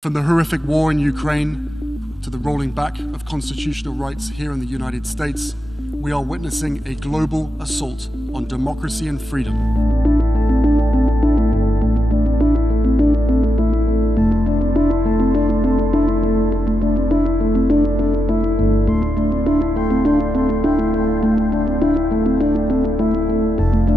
From the horrific war in Ukraine to the rolling back of constitutional rights here in the United States, we are witnessing a global assault on democracy and freedom.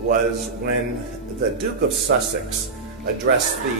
Was when the Duke of Sussex addressed the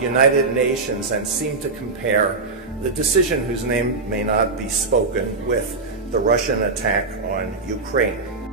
United Nations and seemed to compare the decision whose name may not be spoken with the Russian attack on Ukraine.